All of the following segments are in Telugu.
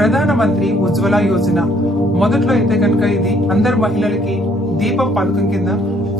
ప్రధానమంత్రి ఉజ్వల యోజన. మొదట్లో అయితే కనుక ఇది అందరు మహిళలకి దీపం పథకం కింద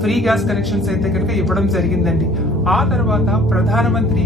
ఫ్రీ గ్యాస్ కనెక్షన్స్ అయితే కనుక ఇవ్వడం జరిగిందండి. ఆ తర్వాత ప్రధానమంత్రి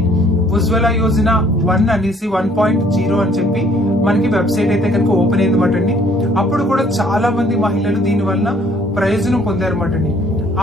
ఉజ్వల యోజన వన్ అనేసి వన్ పాయింట్ జీరో అని చెప్పి మనకి వెబ్సైట్ అయితే కనుక ఓపెన్ అయిందన్నమాట అండి అప్పుడు కూడా చాలా మంది మహిళలు దీని వలన ప్రయోజనం పొందారన్నమాట అండి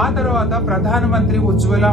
ఆ తర్వాత ప్రధానమంత్రి ఉజ్వల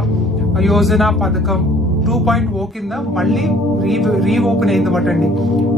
యోజన పథకం టూ పాయింట్ ఓ కింద మళ్ళీ రీ రీఓపెన్ అయిందన్నమాట అండి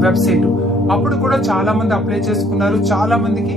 వెబ్సైట్. అప్పుడు కూడా చాలా మంది అప్లై చేసుకున్నారు. చాలా మందికి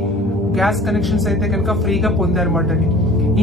గ్యాస్ కనెక్షన్స్ అయితే కనుక ఫ్రీగా పొందారన్నమాట అండి.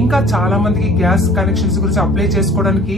ఇంకా చాలా మందికి గ్యాస్ కనెక్షన్స్ గురించి అప్లై చేసుకోవడానికి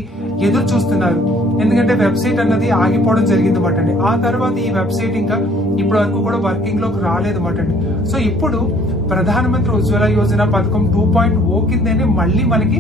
ఎదురు చూస్తున్నారు. ఎందుకంటే వెబ్సైట్ అన్నది ఆగిపోవడం జరిగింది అన్నమాట అండి. ఆ తర్వాత ఈ వెబ్సైట్ ఇంకా ఇప్పటి వరకు కూడా వర్కింగ్లోకి రాలేదు అన్నమాట అండి. సో ఇప్పుడు ప్రధానమంత్రి ఉజ్వల యోజన పథకం టూ పాయింట్ ఓ కిందనే మళ్ళీ మనకి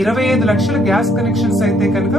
ఇరవై ఐదు లక్షల గ్యాస్ కనెక్షన్స్ అయితే కనుక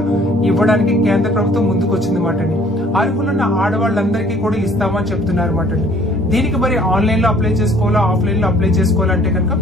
ఇవ్వడానికి కేంద్ర ప్రభుత్వం ముందుకు వచ్చింది మాట అండి. అర్హులున్న ఆడవాళ్ళందరికీ కూడా ఇస్తామని చెప్తున్నారు మాట అండి. దీనికి మరి ఆన్లైన్లో అప్లై చేసుకోవాలా ఆఫ్లైన్లో అప్లై చేసుకోవాలంటే కనుక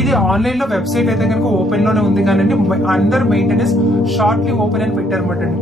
ఇది ఆన్లైన్లో వెబ్సైట్ అయితే కనుక ఓపెన్లోనే ఉంది కానీ అండర్ మెయింటెనెన్స్ షార్ట్లీ ఓపెన్ అని పెట్టారన్నమాట అండి.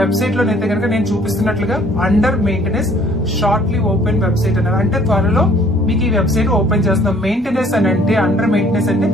వెబ్సైట్ అయితే కనుక నేను చూపిస్తున్నట్లుగా under maintenance shortly open website అన్నారు. అంటే త్వరలో మీకు ఈ వెబ్సైట్ ఓపెన్ చేస్తున్నాం. మెయింటెనెన్స్ అని అంటే అండర్ మెయింటెనెన్స్ అంటే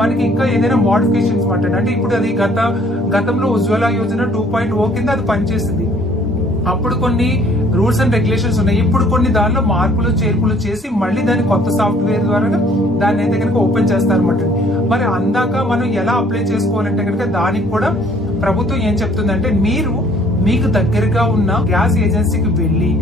మనకి ఇంకా ఏదైనా మోడిఫికేషన్స్ మాట అంటే ఇప్పుడు అది గత గతంలో Ujjwala Yojana two point O కింద అది పనిచేసింది. అప్పుడు కొన్ని రూల్స్ అండ్ రెగ్యులేషన్స్ ఉన్నాయి. ఇప్పుడు కొన్ని దానిలో మార్పులు చేర్పులు చేసి మళ్ళీ దాన్ని కొత్త సాఫ్ట్వేర్ ద్వారా దాన్ని అయితే కనుక ఓపెన్ చేస్తారన్నమాట. మరి అందాక మనం ఎలా అప్లై చేసుకోవాలంటే కనుక దానికి కూడా ప్రభుత్వం ఏం చెప్తుందంటే మీరు మీకు దగ్గరగా ఉన్న గ్యాస్ ఏజెన్సీకి వెళ్ళి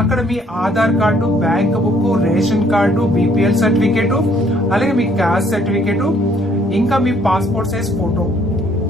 అక్కడ మీ Aadhaar card bank book ration card BPL certificate అలాగే మీ గ్యాస్ సర్టిఫికేట్ ఇంకా మీ పాస్పోర్ట్ సైజ్ ఫోటో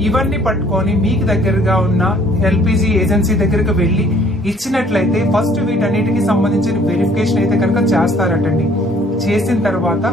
ఇవన్నీ పట్టుకొని మీకు దగ్గరగా ఉన్న ఎల్పిజి ఏజెన్సీ దగ్గరకు వెళ్ళి ఇచ్చినట్లయితే ఫస్ట్ వీటన్నిటికి సంబంధించిన వెరిఫికేషన్ అయితే కనుక చేస్తారటండి. చేసిన తర్వాత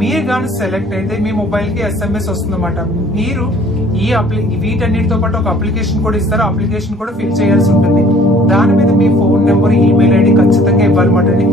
మీరు కానీ సెలెక్ట్ అయితే మీ మొబైల్కి ఎస్ఎంఎస్ వస్తుందన్నమాట. మీరు ఈ అప్లి వీటన్నిటితో పాటు ఒక అప్లికేషన్ కూడా ఇస్తారు. అప్లికేషన్ కూడా ఫిల్ చేయాల్సి ఉంటుంది. దాని మీద మీ ఫోన్ నెంబర్ ఈమెయిల్ ఐడి ఖచ్చితంగా ఇవ్వాలన్నమాట అండి.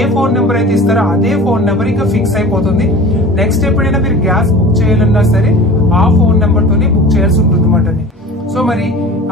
ఏ ఫోన్ నెంబర్ అయితే ఇస్తారో అదే ఫోన్ నెంబర్ ఇంకా ఫిక్స్ అయిపోతుంది. నెక్స్ట్ ఎప్పుడైనా మీరు గ్యాస్ బుక్ చేయాలన్నా సరే ఆ ఫోన్ నెంబర్తోనే బుక్ చేయాల్సి ఉంటుంది అన్నమాట అండి. సో మరి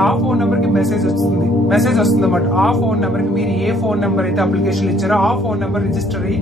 ఆ ఫోన్ నెంబర్కి మెసేజ్ వస్తుంది. మెసేజ్ వస్తుంది అన్నమాట ఆ ఫోన్ నెంబర్కి మీరు ఏ ఫోన్ నెంబర్ అయితే అప్లికేషన్ ఇచ్చారో ఆ ఫోన్ నెంబర్ రిజిస్టర్ అయ్యి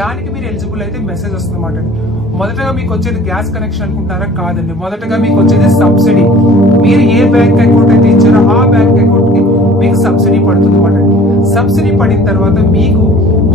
దానికి మీరు ఎలిజిబుల్ అయితే మెసేజ్ వస్తుంది అన్నమాట మొదటగా మీకు వచ్చేది గ్యాస్ కనెక్షన్ అనుకుంటారా? కాదండి. మొదటగా మీకు వచ్చేది సబ్సిడీ. మీరు ఏ బ్యాంక్ అకౌంట్ అయితే ఇచ్చారో ఆ బ్యాంక్ అకౌంట్ మీకు సబ్సిడీ పడుతుంది సబ్సిడీ పడిన తర్వాత మీకు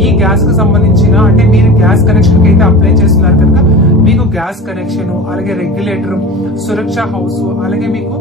ఈ గ్యాస్కు సంబంధించిన అంటే మీరు గ్యాస్ కనెక్షన్కి అయితే అప్లై చేస్తున్నారు కనుక మీకు గ్యాస్ కనెక్షన్ అలాగే రెగ్యులేటర్ సురక్ష హౌస్ అలాగే మీకు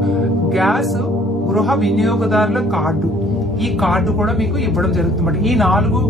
గ్యాస్ గృహ వినియోగదారుల కార్డు ఈ కార్డు కూడా మీకు ఇవ్వడం జరుగుతుంది ఈ నాలుగు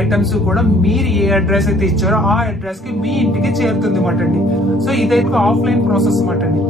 ఐటమ్స్ కూడా మీరు ఏ అడ్రస్ అయితే ఇచ్చారో ఆ అడ్రస్కి మీ ఇంటికి చేరుతుంది అండి. సో ఇదైతే ఆఫ్లైన్ ప్రాసెస్ అండి.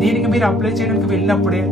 దీనికి మీరు అప్లై చేయడానికి వెళ్ళినప్పుడే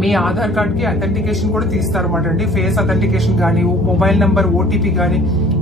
మీ ఆధార్ కార్డ్కి అథెంటికేషన్ కూడా తీస్తారన్నమాట అండి. ఫేస్ అథెంటికేషన్ కానీ మొబైల్ నెంబర్ ఓటీపీ కానీ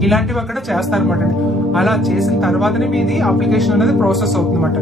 ఇలాంటివి అక్కడ చేస్తారన్నమాట అండి. అలా చేసిన తర్వాతనే మీది అప్లికేషన్ అనేది ప్రాసెస్ అవుతుందన్నమాట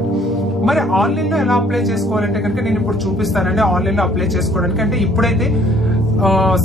మరి ఆన్లైన్లో ఎలా అప్లై చేసుకోవాలంటే కనుక నేను ఇప్పుడు చూపిస్తానండి ఆన్లైన్లో అప్లై చేసుకోవడానికి. అంటే ఇప్పుడైతే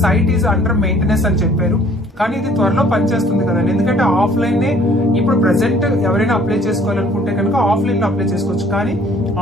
సైట్ ఈజ్ అండర్ మెయింటెనెన్స్ అని చెప్పారు. కానీ ఇది త్వరలో పనిచేస్తుంది కదండి. ఎందుకంటే ఆఫ్లైన్ ఇప్పుడు ప్రజెంట్ ఎవరైనా అప్లై చేసుకోవాలనుకుంటే కనుక ఆఫ్లైన్లో అప్లై చేసుకోవచ్చు. కానీ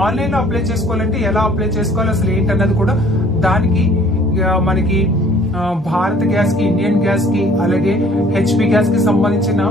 ఆన్లైన్లో అప్లై చేసుకోవాలంటే ఎలా అప్లై చేసుకోవాలి అసలు ఏంటన్నది కూడా దానికి ఆ, మనకి ఆ, భారత్ గ్యాస్కి ఇండియన్ గ్యాస్కి అలాగే హెచ్పి గ్యాస్కి సంబంధించిన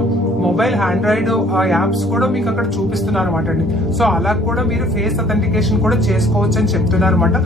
మొబైల్ ఆండ్రాయిడ్ యాప్స్ కూడా మీకు అక్కడ చూపిస్తున్నారు అనమాట అండి. సో అలా కూడా మీరు ఫేస్ అథెంటికేషన్ కూడా చేసుకోవచ్చు అని చెప్తున్నారు అనమాట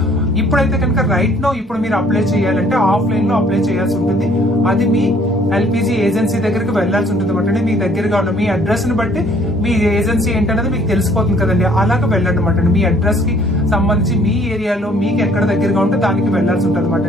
ఇప్పుడైతే కనుక రైట్ నో ఇప్పుడు మీరు అప్లై చేయాలంటే ఆఫ్లైన్లో అప్లై చేయాల్సి ఉంటుంది. అది మీ ఎల్పిజి ఏజెన్సీ దగ్గరికి వెళ్ళాల్సి ఉంటుంది అనమాట మీ దగ్గరగా ఉన్న మీ అడ్రస్ని బట్టి మీ ఏజెన్సీ ఏంటనేది మీకు తెలిసిపోతుంది కదండి. అలాగ వెళ్ళండి అనమాట మీ అడ్రస్కి సంబంధించి మీ ఏరియాలో మీకు ఎక్కడ దగ్గరగా ఉంటే దానికి వెళ్ళాల్సి ఉంటుంది అనమాట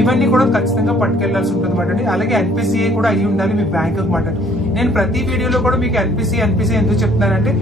ఇవన్నీ కూడా ఖచ్చితంగా పట్టుకెళ్ళాల్సి ఉంటుంది అనమాట అలాగే ఎన్పిసిఐ కూడా అయి ఉండాలి మీ బ్యాంకు అనమాట నేను ప్రతి వీడియోలో కూడా మీకు ఎన్పిసి ఎన్పిసి ఎందుకు చెప్తున్నానంటే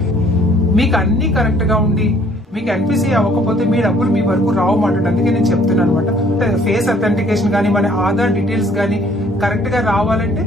మీకు అన్ని కరెక్ట్గా ఉండి మీకు ఎన్పిసి అవ్వకపోతే మీ డబ్బులు మీ వరకు రావు మాట. అందుకే నేను చెప్తున్నాను అనమాట ఫేస్ అథెంటికేషన్ కానీ మన ఆధార్ డీటెయిల్స్ కానీ కరెక్ట్గా రావాలంటే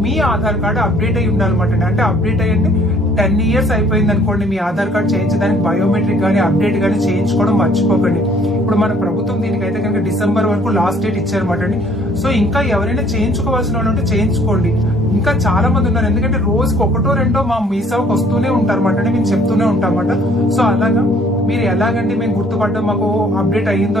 మీ ఆధార్ కార్డు అప్డేట్ అయి ఉండాలన్నమాట. అంటే అప్డేట్ అయ్యి అంటే టెన్ ఇయర్స్ అయిపోయింది అనుకోండి మీ ఆధార్ కార్డ్ చేయించడానికి బయోమెట్రిక్ కానీ అప్డేట్ కానీ చేయించుకోవడం మర్చిపోకండి. ఇప్పుడు మన ప్రభుత్వం దీనికైతే కనుక డిసెంబర్ వరకు లాస్ట్ డేట్ ఇచ్చారన్నమాట అండి. సో ఇంకా ఎవరైనా చేయించుకోవాల్సిన వాళ్ళు ఉంటే చేయించుకోండి. ఇంకా చాలా మంది ఉన్నారు. ఎందుకంటే రోజుకి ఒకటో రెండో మా మీ సేవకు వస్తూనే ఉంటారు అంటే మేము చెప్తూనే ఉంటామన్నమాట సో అలాగా మీరు ఎలాగండి మేము గుర్తుపడ్డం మాకు అప్డేట్ అయ్యిందో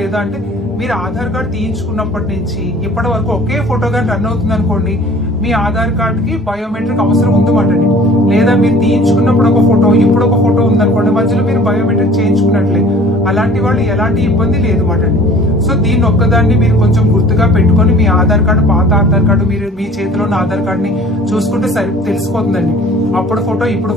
లేదో అంటే మీరు ఆధార్ కార్డ్ తీయించుకున్నప్పటి నుంచి ఇప్పటి వరకు ఒకే ఫోటో కానీ రన్ అవుతుంది అనుకోండి మీ ఆధార్ కార్డ్కి బయోమెట్రిక్ అవసరం ఉందన్నమాట అండి లేదా మీరు తీయించుకున్నప్పుడు ఒక ఫోటో ఇప్పుడు ఒక ఫోటో ఉందనుకోండి మధ్యలో మీరు బయోమెట్రిక్ చేయించుకున్నట్లే. అలాంటి వాళ్ళు ఎలాంటి ఇబ్బంది లేదు మాటండి సో దీన్ని ఒక్కదాన్ని మీరు కొంచెం గుర్తుగా పెట్టుకొని మీ ఆధార్ కార్డు పాత ఆధార్ కార్డు మీరు మీ చేతిలో ఉన్న ఆధార్ కార్డుని చూసుకుంటే సరి తెలిసిపోతుందండి. అప్పుడు ఫోటో ఇప్పుడు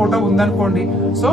ఫోటో ఉందనుకోండి సో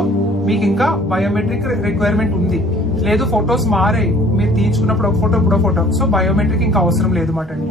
మీకు ఇంకా బయోమెట్రిక్ రిక్వైర్మెంట్ ఉంది. లేదు ఫొటోస్ మారాయి. మీరు తీయించుకున్నప్పుడు ఒక ఫోటో ఇప్పుడు ఫోటో. సో బయోమెట్రిక్ ఇంకా అవసరం లేదు మాట అండి.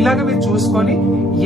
ఇలాగ మీరు చూసుకొని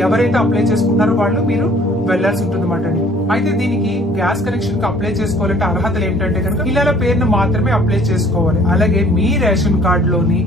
ఎవరైతే అప్లై చేసుకుంటున్నారో వాళ్ళు మీరు వెళ్ళాల్సి ఉంటుంది మాట అండి. అయితే దీనికి గ్యాస్ కనెక్షన్కి అప్లై చేసుకోవాలంటే అర్హతలు ఏంటంటే కనుక పిల్లల పేరును మాత్రమే అప్లై చేసుకోవాలి. అలాగే మీ రేషన్ కార్డులోని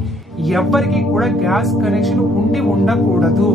ఎవరికి కూడా గ్యాస్ కనెక్షన్ ఉండి ఉండకూడదు.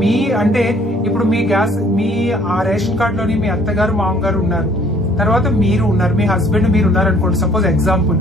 మీ అంటే ఇప్పుడు మీ గ్యాస్ మీ ఆ రేషన్ కార్డులోని మీ అత్తగారు మామగారు ఉన్నారు. తర్వాత మీరు ఉన్నారు మీ హస్బెండ్ మీరు ఉన్నారు అనుకోండి సపోజ్ ఎగ్జాంపుల్.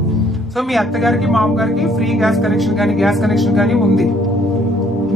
సో మీ అత్తగారికి మామగారికి ఫ్రీ గ్యాస్ కనెక్షన్ కానీ గ్యాస్ కనెక్షన్ కానీ ఉంది.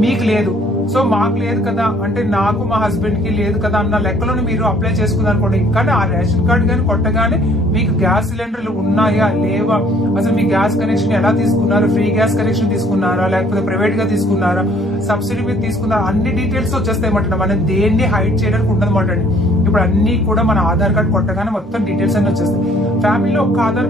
మీకు లేదు. సో మాకు లేదు కదా. అంటే నాకు మా హస్బెండ్కి లేదు కదా అన్న లెక్కలను మీరు అప్లై చేసుకున్నారు అనుకోండి. కానీ ఆ రేషన్ కార్డు కానీ కొట్టగానే మీకు గ్యాస్ సిలిండర్లు ఉన్నాయా? లేవా? అసలు మీ గ్యాస్ కనెక్షన్ ఎలా తీసుకున్నారు? ఫ్రీ గ్యాస్ కనెక్షన్ తీసుకున్నారా? లేకపోతే ప్రైవేట్గా తీసుకున్నారా? సబ్సిడీ మీద తీసుకున్నారా అన్ని డీటెయిల్స్ వచ్చేస్తాయి అన్నమాట మనం దేన్ని హైడ్ చేయడానికి ఉండదు అండి. ఇప్పుడు అన్ని కూడా మన ఆధార్ కార్డ్ కొట్టగానే మొత్తం డీటెయిల్స్ అన్ని వచ్చేస్తాయి. ఫ్యామిలీలో ఒక ఆధార్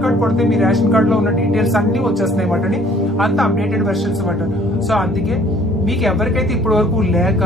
కార్డు కొడితే మీ రేషన్ కార్డ్లో ఉన్న డీటెయిల్స్ అన్ని వచ్చేస్తాయి అన్నమాట అంత అప్డేటెడ్ వెర్షన్స్ అన్నమాట. సో అందుకే మీకు ఎవరికైతే ఇప్పటి వరకు లేక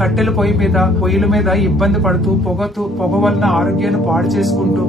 కట్టెల పొయ్యి మీద పొయ్యిల మీద ఇబ్బంది పడుతూ పొగతూ పొగ వలన ఆరోగ్యాన్ని పాడు చేసుకుంటూ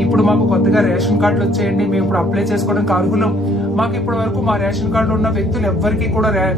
ఇప్పుడు మాకు కొత్తగా రేషన్ కార్డులు వచ్చేయండి మేము ఇప్పుడు అప్లై చేసుకోవడానికి అర్హులం. మాకు ఇప్పటి వరకు మా రేషన్ కార్డులో ఉన్న వ్యక్తులు ఎవ్వరికి కూడా రే-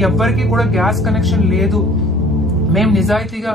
ఎవ్వరికి కూడా గ్యాస్ కనెక్షన్ లేదు. మేము నిజాయితీగా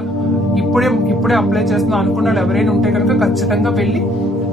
ఇప్పుడే ఇప్పుడే అప్లై చేస్తున్నాం అనుకున్న వాళ్ళు ఎవరైనా ఉంటే కనుక ఖచ్చితంగా వెళ్ళి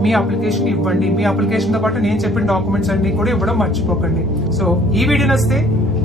మీ అప్లికేషన్ ఇవ్వండి. మీ అప్లికేషన్తో పాటు నేను చెప్పిన డాక్యుమెంట్స్ అన్ని కూడా ఇవ్వడం మర్చిపోకండి. సో ఈ వీడియో నచ్చితే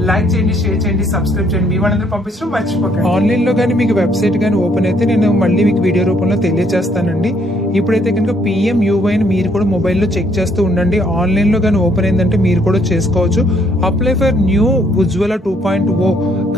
లైక్ చేయండి షేర్ చేయండి సబ్స్క్రైబ్ చేయండి. మీ వాళ్ళందరూ పంపించడం మర్చిపోకండి. ఆన్లైన్లో కానీ మీకు వెబ్సైట్ కానీ ఓపెన్ అయితే నేను మళ్ళీ మీకు వీడియో రూపంలో తెలియజేస్తానండి. ఇప్పుడైతే కనుక పిఎం యూఐని మీరు కూడా మొబైల్లో చెక్ చేస్తూ ఉండండి. ఆన్లైన్లో కానీ ఓపెన్ అయిందంటే మీరు కూడా చేసుకోవచ్చు. Apply for new Ujjwala two point O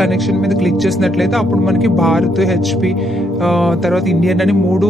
connection మీద క్లిక్ చేసినట్లయితే అప్పుడు మనకి భారత్ హెచ్పి తర్వాత ఇండియన్ అని మూడు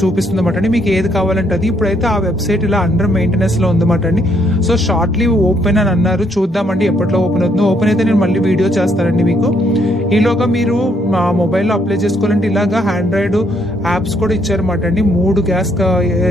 చూపిస్తుంది అనమాట అండి. మీకు ఏది కావాలంటే అది. ఇప్పుడు అయితే ఆ వెబ్సైట్ ఇలా అండర్ మెయింటెనెన్స్లో ఉందన్నమాట అండి. సో షార్ట్లీ ఓపెన్ అని అన్నారు. చూద్దామండి ఎప్పట్లో ఓపెన్ అవుతుందో. ఓపెన్ అయితే నేను మళ్ళీ వీడియో చేస్తానండి మీకు. ఈలోగా మీరు మా మొబైల్లో అప్లై చేసుకోవాలంటే ఇలాగా ఆండ్రాయిడ్ యాప్స్ కూడా ఇచ్చారన్నమాట అండి. మూడు గ్యాస్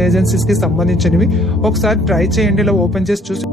ఏజెన్సీస్ uh, కి సంబంధించినవి. ఒకసారి ట్రై చేయండి. ఇలా ఓపెన్ చేసి చూసి